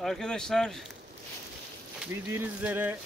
Arkadaşlar bildiğiniz üzere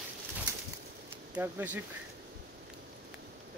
yaklaşık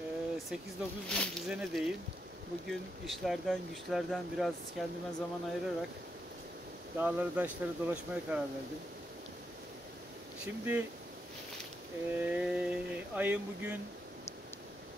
eee, 8-9 gün düzene değil. Bugün işlerden güçlerden biraz kendime zaman ayırarak dağları taşları dolaşmaya karar verdim. Şimdi eee, ayın bugün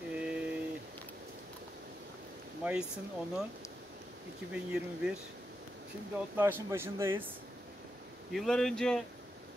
eee, Mayıs'ın 10'u 2021. Şimdi Otlaş'ın başındayız. Yıllar önce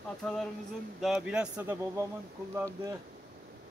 atalarımızın daha bilhassa da babamın kullandığı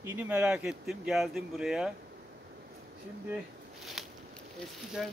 ini merak ettim. Geldim buraya. Şimdi eskiden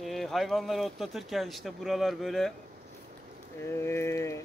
e, hayvanları otlatırken işte buralar böyle e,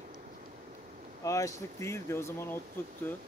ağaçlık değildi. O zaman otluktu.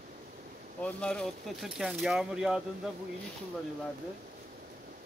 Onları otlatırken yağmur yağdığında bu ini kullanıyorlardı.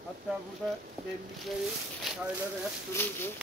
Hatta burada demlikleri, çayları hep dururdu.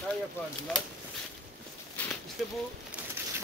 Çay yapardılar. İşte bu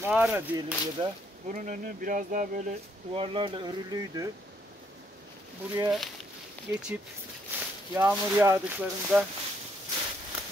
mağara diyelim ya da bunun önü biraz daha böyle duvarlarla örülüydü. Buraya geçip yağmur yağdıklarında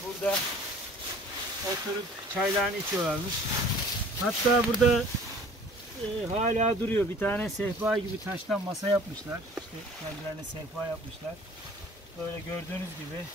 burada oturup çaylarını içiyorlarmış. Hatta burada e, hala duruyor. Bir tane sehpa gibi taştan masa yapmışlar. İşte kendilerine sehpa yapmışlar. Böyle gördüğünüz gibi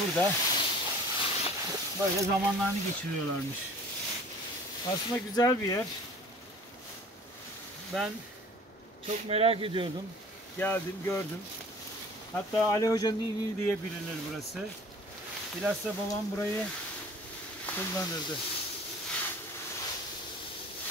burada böyle zamanlarını geçiriyorlarmış. Aslında güzel bir yer. Ben çok merak ediyordum. Geldim, gördüm. Hatta Ali Hoca'nın ini diye bilinir burası. Bilhassa babam burayı kullanırdı.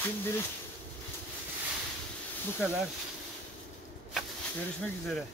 Şimdilik bu kadar. Görüşmek üzere.